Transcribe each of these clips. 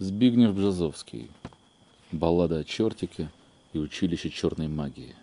Збигнев Бжазовский. Баллада о чертике и училище черной магии.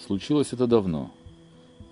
Случилось это давно,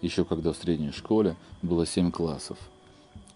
еще когда в средней школе было семь классов,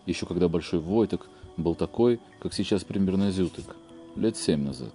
еще когда Большой Войток был такой, как сейчас примерно Зютык, лет семь назад.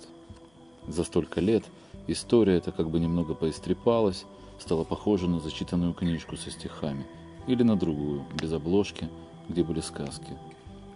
За столько лет история эта как бы немного поистрепалась, стала похожа на зачитанную книжку со стихами или на другую, без обложки, где были сказки.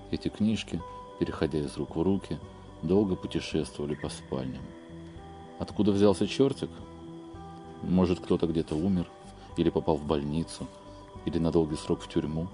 Эти книжки, переходя из рук в руки, долго путешествовали по спальням. Откуда взялся чертик? Может, кто-то где-то умер, или попал в больницу, или на долгий срок в тюрьму.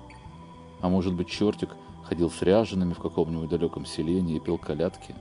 А может быть, чертик ходил с ряжеными в каком-нибудь далеком селении и пел колядки.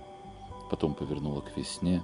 Потом повернула к весне.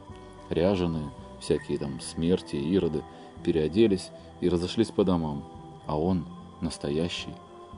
Ряженые, всякие там смерти, ироды, переоделись и разошлись по домам. А он, настоящий,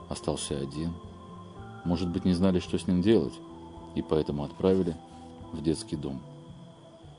остался один. Может быть, не знали, что с ним делать, и поэтому отправили в детский дом.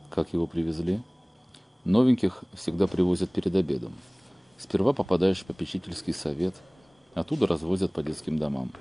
Как его привезли? Новеньких всегда привозят перед обедом. Сперва попадаешь в попечительский совет, оттуда развозят по детским домам.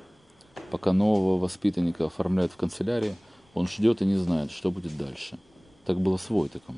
Пока нового воспитанника оформляют в канцелярии, он ждет и не знает, что будет дальше. Так было с Войтыком.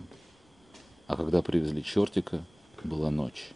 А когда привезли чертика, была ночь,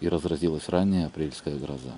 и разразилась ранняя апрельская гроза.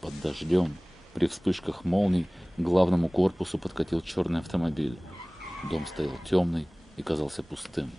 Под дождем, при вспышках молний, к главному корпусу подкатил черный автомобиль. Дом стоял темный и казался пустым.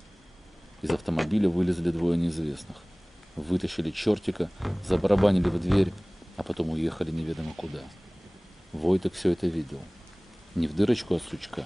Из автомобиля вылезли двое неизвестных. Вытащили чертика, забарабанили в дверь, а потом уехали неведомо куда. Войток все это видел. Не в дырочку от сучка,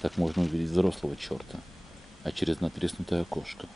так можно увидеть взрослого черта, а через натреснутое окошко.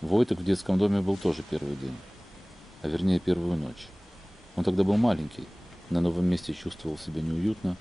Войток в детском доме был тоже первый день, а вернее первую ночь. Он тогда был маленький, на новом месте чувствовал себя неуютно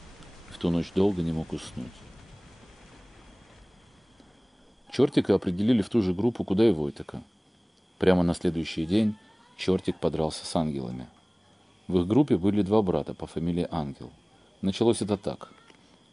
и в ту ночь долго не мог уснуть. Чертика определили в ту же группу, куда и Войтека. Прямо на следующий день Чертик подрался с ангелами. В их группе были два брата по фамилии Ангел. Началось это так.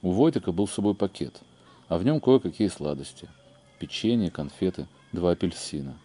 У Войтека был с собой пакет, а в нем кое-какие сладости. Печенье, конфеты, два апельсина.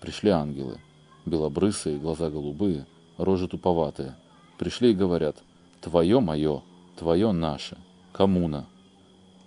Пришли ангелы. Белобрысые, глаза голубые, рожи туповатые. Пришли и говорят «Твое мое, твое наше, коммуна».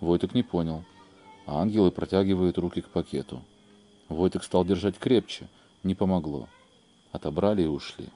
Войтек не понял – а ангелы протягивают руки к пакету. Войтек стал держать крепче, не помогло. Отобрали и ушли.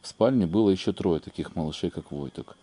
В спальне было еще трое таких малышей, как Войтек.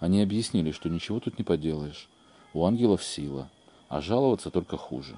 Они объяснили, что ничего тут не поделаешь. У ангелов сила, а жаловаться только хуже.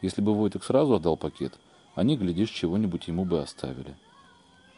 Если бы Войтек сразу отдал пакет, они, глядишь, чего-нибудь ему бы оставили.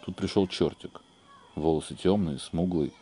Тут пришел чертик. Волосы темные, смуглый.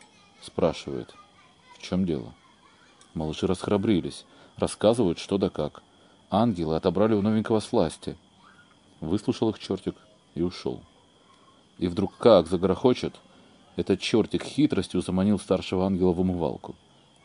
Спрашивает, в чем дело? Малыши расхрабрились, рассказывают что да как. Ангелы отобрали у новенького сласти. Выслушал их чертик и ушел. И вдруг как загрохочет, этот чертик хитростью заманил старшего ангела в умывалку.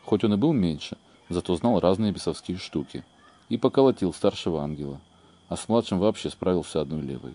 Хоть он и был меньше, зато знал разные бесовские штуки. И поколотил старшего ангела. А с младшим вообще справился одной левой.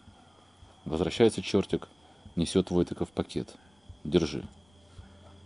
Возвращается чертик, несет Войтыка в пакет. Держи.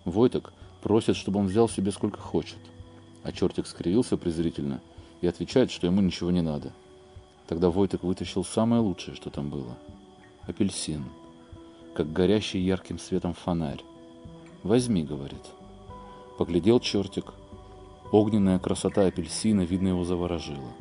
Войток просит, чтобы он взял себе сколько хочет. А чертик скривился презрительно и отвечает, что ему ничего не надо. Тогда Войтек вытащил самое лучшее, что там было. Апельсин, как горящий ярким светом фонарь. «Возьми», — говорит. Поглядел чертик. Огненная красота апельсина, видно, его заворожила.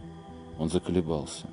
Он заколебался.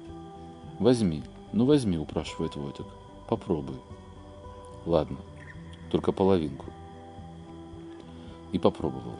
«Возьми, ну возьми», — упрашивает Войтек. «Попробуй». «Ладно, только половинку». И попробовал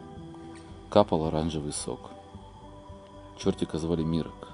капал оранжевый сок. Чертика звали Мирок.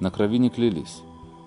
На крови не клялись.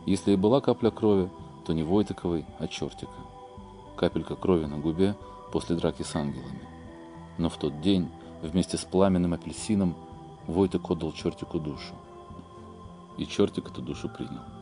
Если и была капля крови, то не Войтыковой, а чертика. Капелька крови на губе после драки с ангелами. Но в тот день, вместе с пламенным апельсином, Войтык отдал чертику душу. И чертик эту душу принял.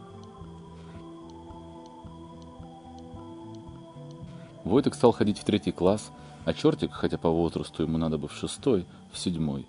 Войтык стал ходить в третий класс а чертик, хотя по возрасту ему надо бы в шестой, в седьмой.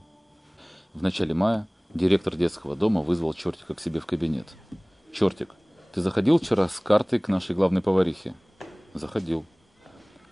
В начале мая директор детского дома вызвал чертика к себе в кабинет. «Чертик, ты заходил вчера с картой к нашей главной поварихе?» «Заходил».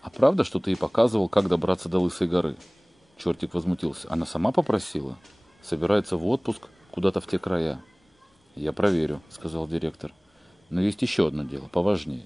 «А правда, что ты ей показывал, как добраться до Лысой горы?» Чертик возмутился. «Она сама попросила? Собирается в отпуск куда-то в те края». «Я проверю», — сказал директор. «Но есть еще одно дело, поважнее.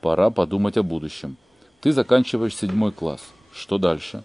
Пора подумать о будущем. Ты заканчиваешь седьмой класс. Что дальше?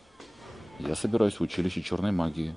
Я собираюсь в училище черной магии.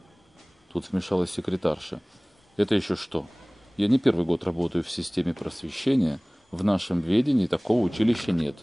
Тут смешалась секретарша. Это еще что? Я не первый год работаю в системе просвещения. В нашем ведении такого училища нет.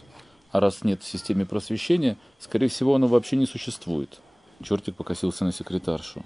А раз нет в системе просвещения, скорее всего, оно вообще не существует. Чертик покосился на секретаршу.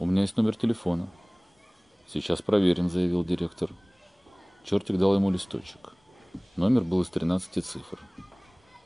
У меня есть номер телефона. Сейчас проверим, заявил директор. Чертик дал ему листочек. Номер был из 13 цифр.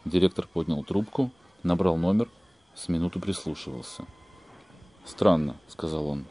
Директор поднял трубку, набрал номер, с минуту прислушивался. «Странно», — сказал он.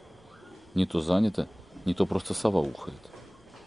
«Не то занято, не то просто сова ухает.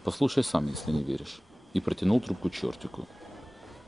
Послушай сам, если не веришь». И протянул трубку чертику.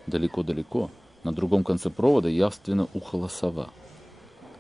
Далеко-далеко, на другом конце провода явственно ухала сова.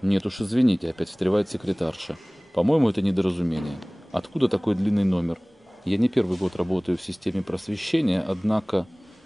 «Нет уж, извините», — опять встревает секретарша. «По-моему, это недоразумение. Откуда такой длинный номер? Я не первый год работаю в системе просвещения, однако...»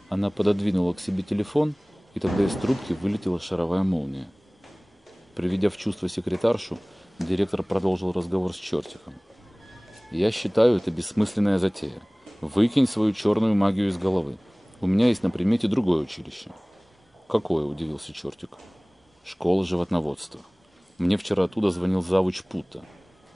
Она пододвинула к себе телефон, и тогда из трубки вылетела шаровая молния. Приведя в чувство секретаршу, директор продолжил разговор с чертиком. «Я считаю, это бессмысленная затея. Выкинь свою черную магию из головы. У меня есть на примете другое училище». «Какое?» – удивился чертик. «Школа животноводства. Мне вчера оттуда звонил завуч Пута.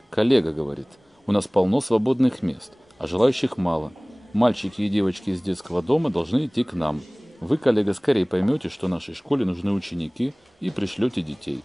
Коллега говорит, у нас полно свободных мест, а желающих мало. Мальчики и девочки из детского дома должны идти к нам. Вы, коллега, скорее поймете, что нашей школе нужны ученики и пришлете детей.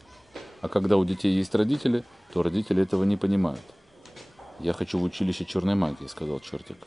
А когда у детей есть родители, то родители этого не понимают. «Я хочу в училище черной магии», — сказал чертик.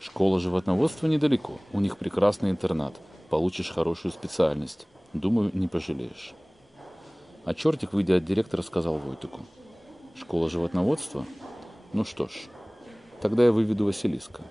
«Школа животноводства недалеко. У них прекрасный интернат. Получишь хорошую специальность. Думаю, не пожалеешь». А чертик, выйдя от директора, сказал Войтыку. «Школа животноводства? Ну что ж, тогда я выведу Василиска».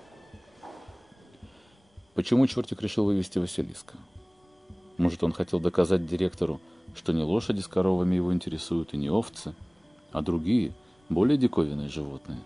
Почему чертик решил вывести Василиска? Может, он хотел доказать директору, что не лошади с коровами его интересуют и не овцы, а другие, более диковинные животные?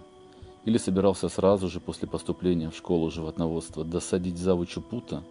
Или собирался сразу же после поступления в школу животноводства досадить завучу пута?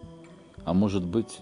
А может быть,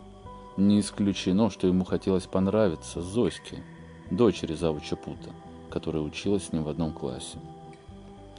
не исключено, что ему хотелось понравиться Зоське, дочери завуча пута, которая училась с ним в одном классе.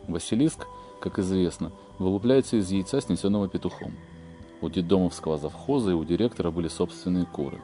Василиск, как известно, вылупляется из яйца, снесенного петухом – у детдомовского завхоза и у директора были собственные куры.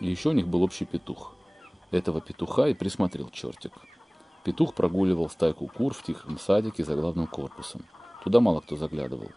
И еще у них был общий петух. Этого петуха и присмотрел чертик. Петух прогуливал стайку кур в тихом садике за главным корпусом. Туда мало кто заглядывал.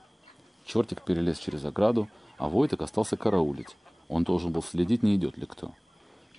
Чертик перелез через ограду, а Войток остался караулить. Он должен был следить, не идет ли кто.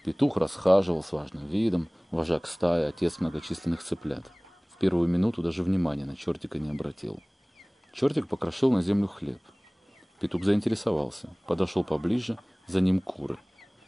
Петух расхаживал с важным видом, вожак стаи, отец многочисленных цыплят. В первую минуту даже внимания на чертика не обратил. Чертик покрошил на землю хлеб. Петух заинтересовался, подошел поближе, за ним куры.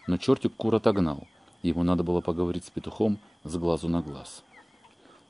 Но чертик кур отогнал, ему надо было поговорить с петухом с глазу на глаз.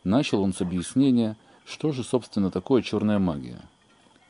Начал он с объяснения, что же, собственно, такое черная магия.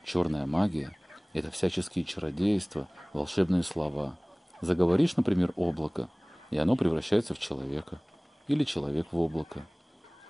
Черная магия – это всяческие чародейства, волшебные слова. Заговоришь, например, облако, и оно превращается в человека. Или человек в облако.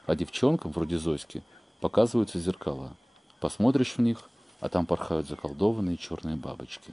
А девчонкам, вроде Зоськи, показываются зеркала. Посмотришь в них – а там порхают заколдованные черные бабочки.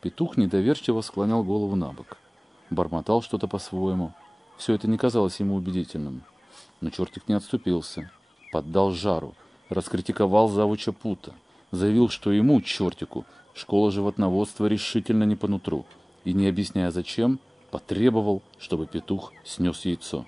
Петух недоверчиво склонял голову на бок, бормотал что-то по-своему. Все это не казалось ему убедительным. Но чертик не отступился, поддал жару, раскритиковал завуча Пута, заявил, что ему, чертику, школа животноводства решительно не по нутру, и, не объясняя зачем, потребовал, чтобы петух снес яйцо.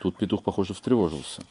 Тут петух, похоже, встревожился.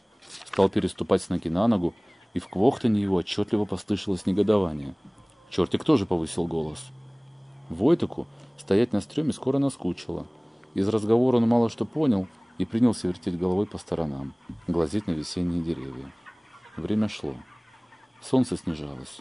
Стал переступать с ноги на ногу, и в квохтане его отчетливо послышалось негодование. Чертик тоже повысил голос. Войтаку стоять на стреме скоро наскучило. Из разговора он мало что понял и принялся вертеть головой по сторонам, глазеть на весенние деревья. Время шло. Солнце снижалось.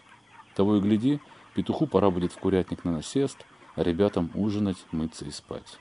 Того и гляди, петуху пора будет в курятник на насест, а ребятам ужинать, мыться и спать.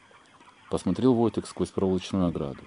Посмотрел Войтек сквозь проволочную ограду.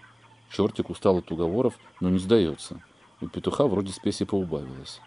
Чертик устал от уговоров, но не сдается. У петуха вроде спеси поубавилось.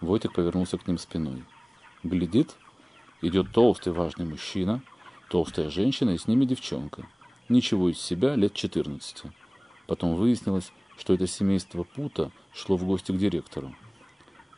Войтик повернулся к ним спиной. Глядит, идет толстый важный мужчина, толстая женщина и с ними девчонка. Ничего из себя, лет 14. Потом выяснилось, что это семейство Пута шло в гости к директору.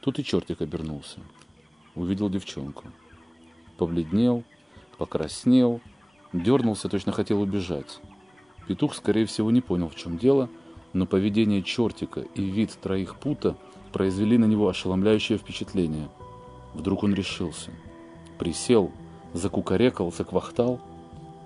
Тут и чертик обернулся. Увидел девчонку. Побледнел, покраснел, дернулся, точно хотел убежать. Петух, скорее всего, не понял, в чем дело – но поведение чертика и вид троих пута произвели на него ошеломляющее впечатление. Вдруг он решился. Присел, закукарекал, заквахтал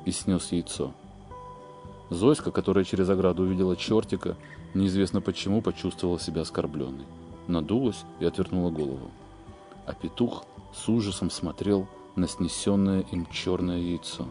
и снес яйцо. Зоська, которая через ограду увидела чертика, неизвестно почему почувствовала себя оскорбленной. Надулась и отвернула голову. А петух с ужасом смотрел на снесенное им черное яйцо.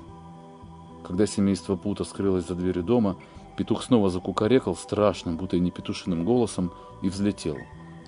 Когда семейство Пута скрылось за дверью дома, петух снова закукарекал страшным, будто и не петушиным голосом, и взлетел.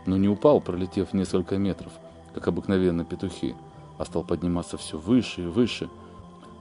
Но не упал, пролетев несколько метров, как обыкновенно петухи, а стал подниматься все выше и выше.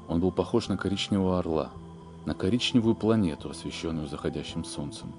Он был похож на коричневого орла, на коричневую планету, освещенную заходящим солнцем,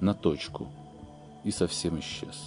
на точку, и совсем исчез.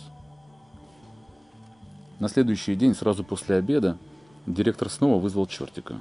На следующий день, сразу после обеда, директор снова вызвал чертика.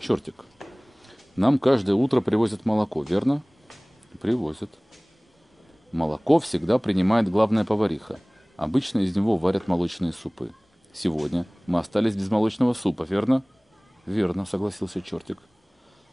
«Чертик, нам каждое утро привозят молоко, верно?» «Привозят». Молоко всегда принимает главная повариха. Обычно из него варят молочные супы. Сегодня мы остались без молочного супа, верно? Верно, согласился чертик.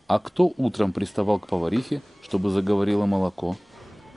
А кто утром приставал к поварихе, чтобы заговорила молоко?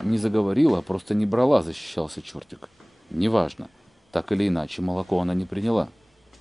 Не заговорила, а просто не брала, защищался чертик. Неважно. Так или иначе, молоко она не приняла.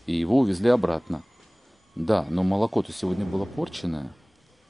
И его увезли обратно. Да, но молоко-то сегодня было порченное.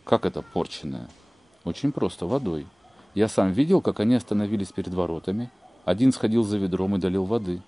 Как это порченное? Очень просто, водой. Я сам видел, как они остановились перед воротами. Один сходил за ведром и долил воды.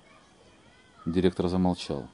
Директор замолчал.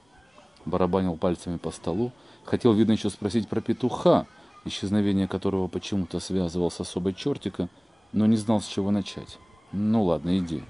Барабанил пальцами по столу. Хотел, видно, еще спросить про петуха, исчезновение которого почему-то связывал с особой чертика, но не знал, с чего начать. Ну ладно, иди.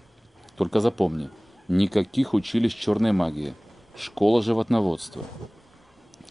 Только запомни, никаких училищ черной магии. Школа животноводства.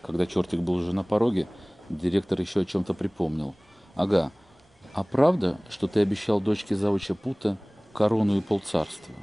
Когда чертик был уже на пороге, директор еще о чем-то припомнил. Ага, а правда, что ты обещал дочке завуча Пута корону и полцарства?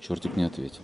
Чертик не ответил.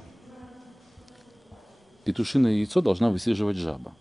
Петушиное яйцо должна высиживать жаба.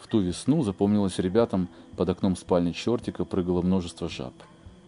В ту весну, запомнилось ребятам, под окном спальни чертика прыгало множество жаб.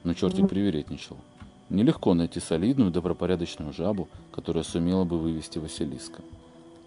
Но чертик привередничал. Нелегко найти солидную, добропорядочную жабу, которая сумела бы вывести Василиска.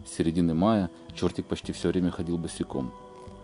С середины мая чертик почти все время ходил босиком.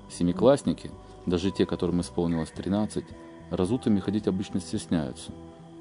Семиклассники, даже те, которым исполнилось 13, разутыми ходить обычно стесняются.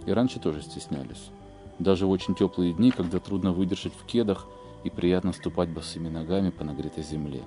И раньше тоже стеснялись. Даже в очень теплые дни, когда трудно выдержать в кедах и приятно ступать босыми ногами по нагретой земле.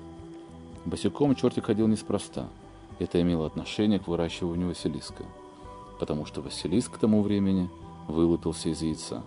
Босиком чертик ходил неспроста. Это имело отношение к выращиванию Василиска. Потому что Василиск к тому времени вылупился из яйца.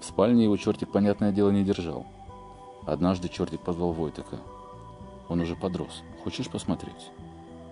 В спальне его чертик, понятное дело, не держал. Однажды чертик позвал Войтека. Он уже подрос. Хочешь посмотреть?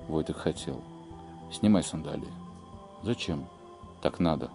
Войтек хотел. Снимай сандалии. Зачем? Так надо.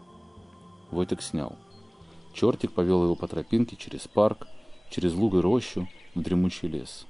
Войтек снял. Чертик повел его по тропинке через парк, через луг и рощу в дремучий лес.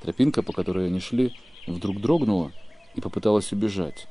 Тропинка, по которой они шли, вдруг дрогнула и попыталась убежать.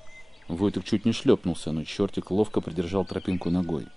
Войтек чуть не шлепнулся, но чертик ловко придержал тропинку ногой.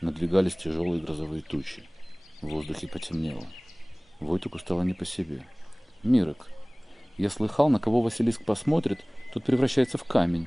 Надвигались тяжелые грозовые тучи. В воздухе потемнело. Войтеку стало не по себе. «Мирок, я слыхал, на кого Василиск посмотрит, тот превращается в камень».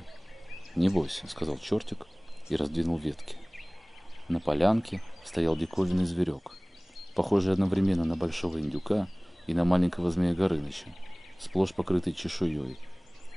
«Не бойся», — сказал чертик и раздвинул ветки. На полянке стоял диковинный зверек — похожий одновременно на большого индюка и на маленького змея Горыныча, сплошь покрытый чешуей.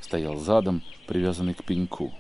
Стоял задом, привязанный к пеньку.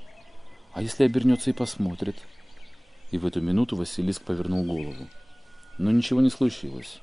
А если обернется и посмотрит? И в эту минуту Василиск повернул голову. Но ничего не случилось,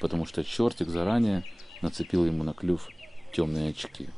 потому что чертик заранее нацепил ему на клюв темные очки.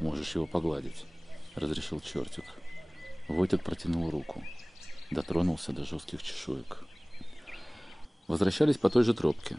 «Можешь его погладить», — разрешил чертик. Войтек протянул руку, дотронулся до жестких чешуек. Возвращались по той же тропке.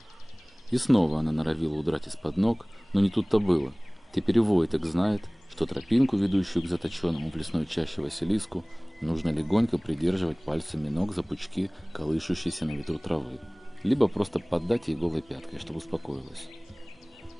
И снова она норовила удрать из-под ног, но не тут-то было. Теперь Войтек знает, что тропинку, ведущую к заточенному в лесной чаще Василиску, нужно легонько придерживать пальцами ног за пучки колышущейся на ветру травы, либо просто поддать ей голой пяткой, чтобы успокоилась.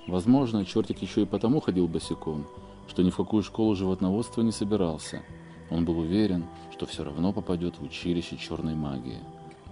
Возможно, чертик еще и потому ходил босиком, что ни в какую школу животноводства не собирался. Он был уверен, что все равно попадет в училище черной магии –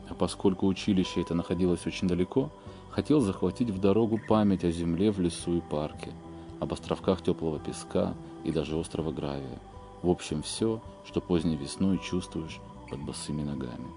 а поскольку училище это находилось очень далеко, хотел захватить в дорогу память о земле в лесу и парке, об островках теплого песка и даже острова Гравия. В общем, все, что поздней весной чувствуешь под босыми ногами.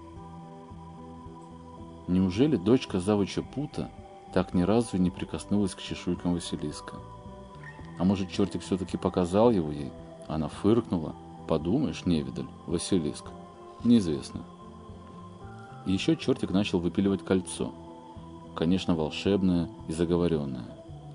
Неужели дочка завуча Пута так ни разу не прикоснулась к чешуйкам Василиска? А может, чертик все-таки показал его ей? Она фыркнула. Подумаешь, невидаль, Василиск. Неизвестно. Еще чертик начал выпиливать кольцо. Конечно, волшебное и заговоренное.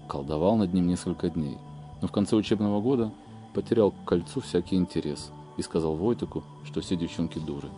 Колдовал над ним несколько дней, но в конце учебного года потерял к кольцу всякий интерес и сказал Войтеку, что все девчонки дуры.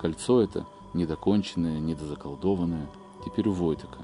Кольцо это, недоконченное, недозаколдованное, теперь у Войтека.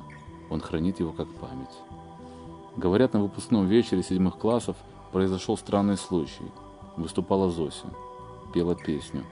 Он хранит его как память. Говорят, на выпускном вечере седьмых классов произошел странный случай. Выступала Зося. Пела песню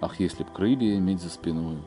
«Ах, если б крылья иметь за спиной».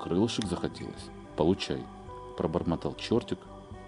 Крылышек захотелось. Получай. Пробормотал чертик,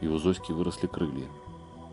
и у Зоськи выросли крылья.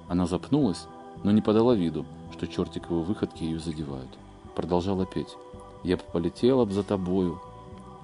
Она запнулась, но не подала виду, что чертиковые выходки ее задевают. Продолжала петь. «Я бы полетела б за тобою».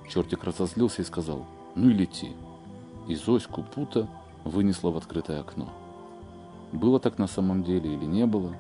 Чертик разозлился и сказал «Ну и лети». И Зоську Пута вынесла в открытое окно. Было так на самом деле или не было,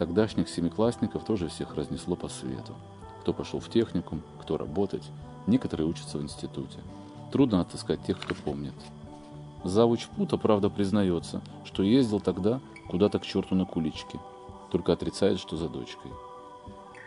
тогдашних семиклассников тоже всех разнесло по свету. Кто пошел в техникум, кто работать, некоторые учатся в институте. Трудно отыскать тех, кто помнит. Завуч Пута, правда, признается, что ездил тогда куда-то к черту на куличке, только отрицает, что за дочкой.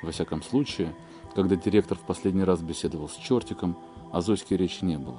Во всяком случае, когда директор в последний раз беседовал с чертиком, о Зоське речи не было.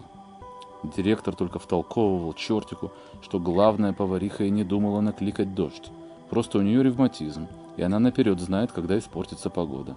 Директор только втолковывал чертику, что главная повариха и не думала накликать дождь. Просто у нее ревматизм, и она наперед знает, когда испортится погода.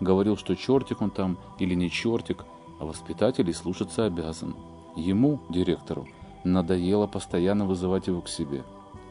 Говорил, что чертик он там или не чертик, а воспитателей слушаться обязан. Ему, директору, надоело постоянно вызывать его к себе.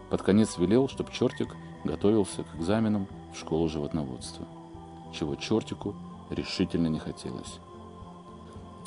Под конец велел, чтобы чертик готовился к экзаменам в школу животноводства. Чего чертику решительно не хотелось.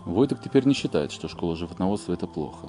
Войток теперь не считает, что школа животноводства – это плохо.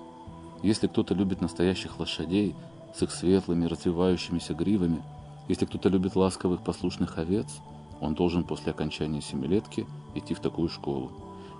Если кто-то любит настоящих лошадей с их светлыми, развивающимися гривами, если кто-то любит ласковых послушных овец, он должен после окончания семилетки идти в такую школу.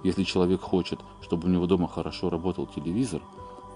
Если человек хочет, чтобы у него дома хорошо работал телевизор,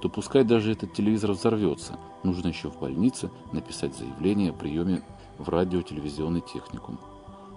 то пускай даже этот телевизор взорвется, нужно еще в больнице написать заявление о приеме в радио-телевизионный техникум.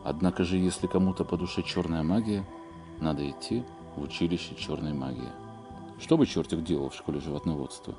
Однако же, если кому-то по душе черная магия, надо идти в училище черной магии. Что бы чертик делал в школе животноводства?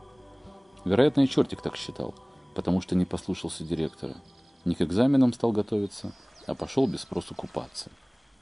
Вероятно, и чертик так считал, потому что не послушался директора. Не к экзаменам стал готовиться, а пошел без спросу купаться.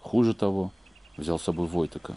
Хуже того, взял с собой Войтека.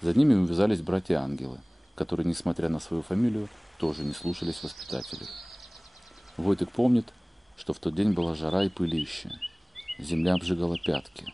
За ними увязались братья-ангелы, которые, несмотря на свою фамилию, тоже не слушались воспитателей. Войтек помнит, что в тот день была жара и пылище. Земля обжигала пятки.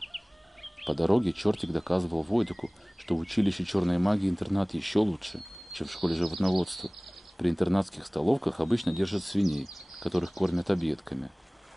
По дороге чертик доказывал Войтеку, что в училище черной магии интернат еще лучше, чем в школе животноводства. При интернатских столовках обычно держат свиней, которых кормят объедками.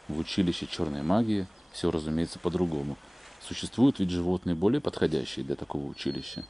В училище черной магии все, разумеется, по-другому. Существуют ведь животные более подходящие для такого училища.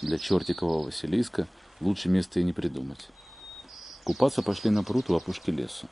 Для чертикового Василиска лучше места и не придумать. Купаться пошли на пруд у опушки леса.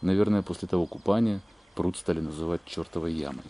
Наверное, после того купания пруд стали называть чертовой ямой.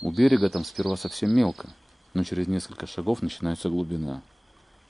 У берега там сперва совсем мелко – но через несколько шагов начинается глубина.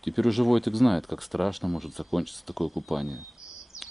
Теперь уже Войтек знает, как страшно может закончиться такое купание.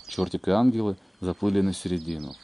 Чертик и ангелы заплыли на середину.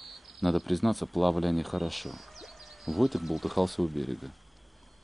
Надо признаться, плавали они хорошо. Войтек болтыхался у берега.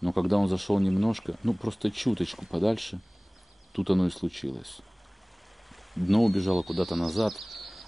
Но когда он зашел немножко, ну просто чуточку подальше, тут оно и случилось. Дно убежало куда-то назад,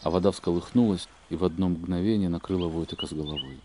а вода всколыхнулась и в одно мгновение накрыла Войтека с головой.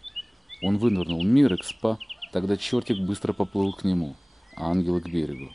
Он вынырнул мир, экспа, тогда чертик быстро поплыл к нему а ангелы к берегу.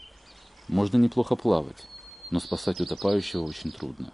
Можно неплохо плавать, но спасать утопающего очень трудно.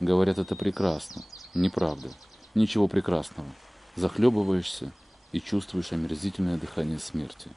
Говорят, это прекрасно. Неправда. Ничего прекрасного. Захлебываешься и чувствуешь омерзительное дыхание смерти.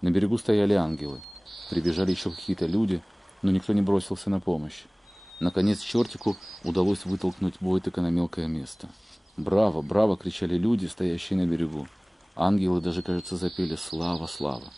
На берегу стояли ангелы. Прибежали еще какие-то люди, но никто не бросился на помощь. Наконец чертику удалось вытолкнуть Бойтека на мелкое место. «Браво! Браво!» — кричали люди, стоящие на берегу. Ангелы даже, кажется, запели «Слава! Слава!».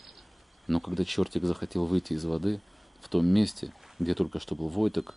Но когда чертик захотел выйти из воды, в том месте, где только что был Войток,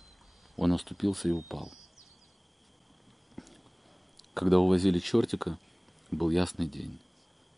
он оступился и упал. Когда увозили чертика, был ясный день.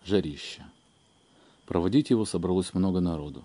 Жарище. Проводить его собралось много народу.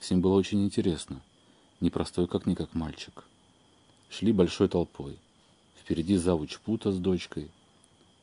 Всем было очень интересно. Непростой как-никак мальчик. Шли большой толпой. Впереди завуч Пута с дочкой.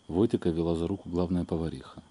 Войтыка вела за руку главная повариха.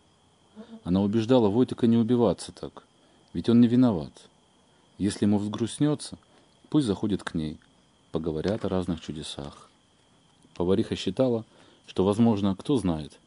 Она убеждала Войтыка не убиваться так – ведь он не виноват. Если ему взгрустнется, пусть заходит к ней, поговорят о разных чудесах. Повариха считала, что, возможно, кто знает,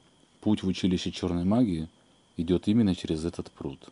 путь в училище черной магии идет именно через этот пруд.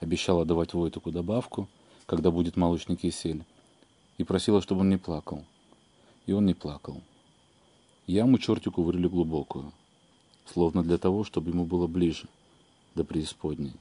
Обещала давать Войтуку добавку, когда будет молочный кисель, и просила, чтобы он не плакал. И он не плакал. Яму чертику вырыли глубокую, словно для того, чтобы ему было ближе, до преисподней.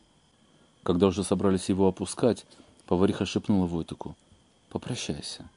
Когда уже собрались его опускать, повариха шепнула Войтыку «Попрощайся».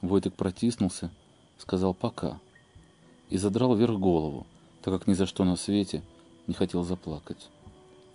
Войтык протиснулся, сказал «пока» и задрал вверх голову, так как ни за что на свете не хотел заплакать.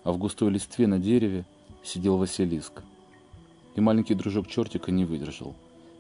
А в густой листве на дереве сидел Василиск. И маленький дружок чертика не выдержал.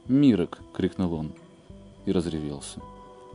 «Мирок!» — крикнул он и разревелся.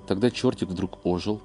Тогда чертик вдруг ожил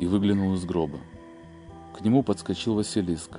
и выглянул из гроба. К нему подскочил Василиск,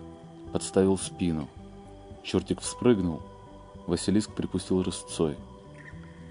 подставил спину. Чертик вспрыгнул, Василиск припустил рысцой.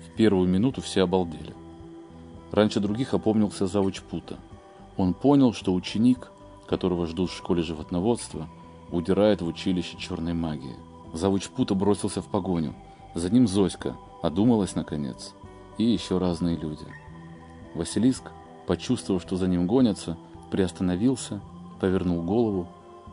В первую минуту все обалдели. Раньше других опомнился завуч Пута. Он понял, что ученик, которого ждут в школе животноводства, удирает в училище черной магии. Завуч Пута бросился в погоню. За ним Зоська, одумалась наконец. И еще разные люди. Василиск, почувствовав, что за ним гонятся, приостановился, повернул голову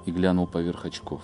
и глянул поверх очков.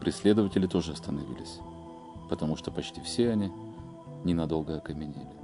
Преследователи тоже остановились, потому что почти все они ненадолго окаменели.